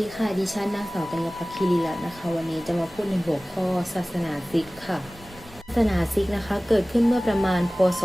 ดีค่ะ ดิฉันนางสาวกัญญาภักคีรีรัตน์นะคะ วันนี้จะมาพูดในหัวข้อศาสนาซิกค่ะ ศาสนาซิกนะคะ เกิดขึ้นเมื่อประมาณพศ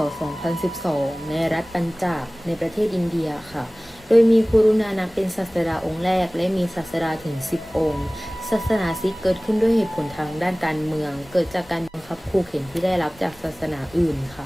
2012 ในรัฐปัญจาบในประเทศอินเดียค่ะ โดยมีคุรุนานักเป็นศาสดาองค์แรก และมีศาสดาถึง 10 องค์ ศาสนาซิกเกิดขึ้นด้วยเหตุผลทางด้านการเมือง เกิดจากการบังคับขู่เข็นที่ได้รับจากศาสนาอื่นค่ะ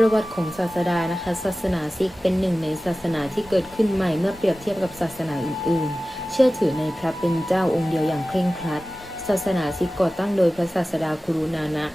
ประวัติของศาสดานะคะ ศาสนาซิกเป็นหนึ่งในศาสนาที่เกิดขึ้นใหม่เมื่อเปรียบเทียบกับศาสนาอื่นๆ เชื่อถือในพระเป็นเจ้าองค์เดียวอย่างเคร่งครัด ศาสนาซิกก่อตั้งโดยพระศาสดาคุรุนานะ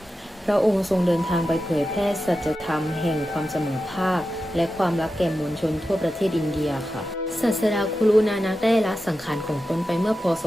พระองค์ทรงเดินทางไปเผยแพร่สัจธรรมแห่งความเสมอภาค และความรักแก่มวลชนทั่วประเทศอินเดียค่ะ ศาสดาคุรุนานักได้ละสังขารของตนไปเมื่อพศ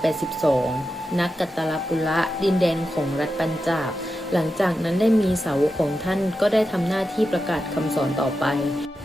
2082 นักกัตตลปุระดินแดนของรัฐปัญจาบ หลังจากนั้นได้มีสาวกของท่านก็ได้ทำหน้าที่ประกาศคำสอนต่อไป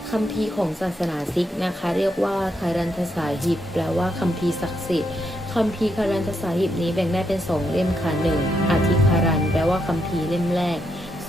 คัมภีของศาสนาซิกนะคะ เรียกว่าคารันทสาหิบแปลว่าคัมภีศักดิ์สิทธิ์คัมภีคารันทสาหิบนี้แบ่งได้เป็นสองเล่มค่ะหนึ่งอธิคารัน แปลว่าคัมภีเล่มแรก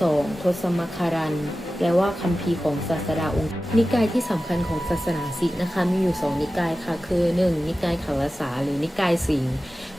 สองทศมคารัน แปลว่าคัมภีร์ของศาสดาองค์ นิกายที่สำคัญของศาสนาซิกนะคะ มีอยู่สองนิกายค่ะ คือหนึ่งนิกายขัลสาหรือนิกายสิง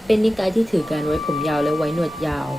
เป็นนิกายที่ถือการไว้ผมยาวและไว้หนวดยาว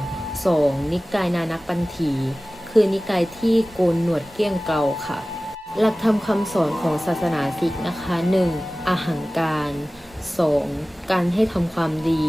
2. นิกายนานักปันธีคือนิกายที่โกนหนวดเกี้ยงเกลาค่ะ หลักธรรมคำสอนของศาสนาซิกนะคะ 1. อาหังการ 2. การให้ทำความดี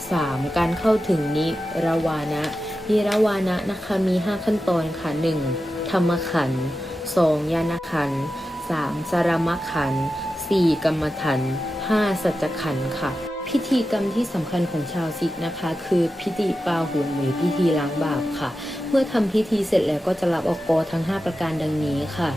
3. การเข้าถึงนิรวานะนิรวานะนะคะมี 5 ขั้นตอนค่ะ 1. ธรรมขันธ์ 2. ญาณขันธ์ 3. สารมขันธ์ 4. กรรมฐาน 5. สัจขันธ์ค่ะ พิธีกรรมที่สำคัญของชาวซิกนะคะ คือพิธีปาหุนหรือพิธีล้างบาปค่ะ เมื่อทำพิธีเสร็จแล้วก็จะรับออกกอทั้ง 5 ประการดังนี้ค่ะ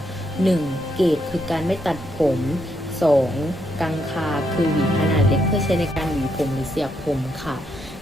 1. เกตคือการไม่ตัดผม 2. กังคาคือหวีขนาดเล็กเพื่อใช้ในการหวีผมหรือเสียบผมค่ะ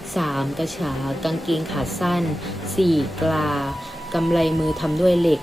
3. กระฉากางเกงขาสั้น 4. กลากำไรมือทำด้วยเหล็ก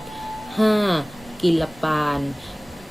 5. กิลปาน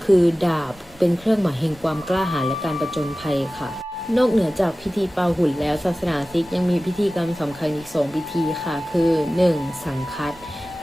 คือดาบเป็นเครื่องหมายแห่งความกล้าหาญและการประจนภัยค่ะ นอกเหนือจากพิธีเป่าหุ่นแล้วศาสนาซิกยังมีพิธีกรรมสำคัญอีกสองพิธีค่ะ คือ 1. สังคัต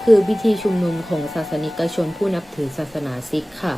คือพิธีชุมนุมของศาสนิกชนผู้นับถือศาสนาซิกค่ะ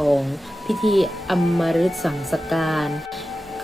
2. พิธีอมฤตสังสการ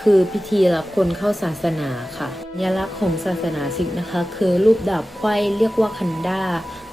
คือพิธีรับคนเข้าศาสนาค่ะสัญลักษณ์ของศาสนาซิกนะคะ คือรูปดาบไขว้เรียกว่าคันดา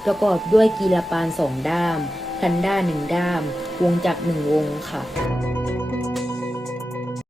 ประกอบด้วยกีฬาปานสองด้าม คันด้าหนึ่งด้าม วงจักรหนึ่งวงค่ะ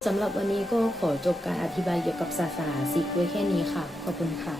สำหรับวันนี้ก็ขอจบการอธิบายเกี่ยวกับศาสนาซิกไว้แค่นี้ค่ะ ขอบคุณค่ะ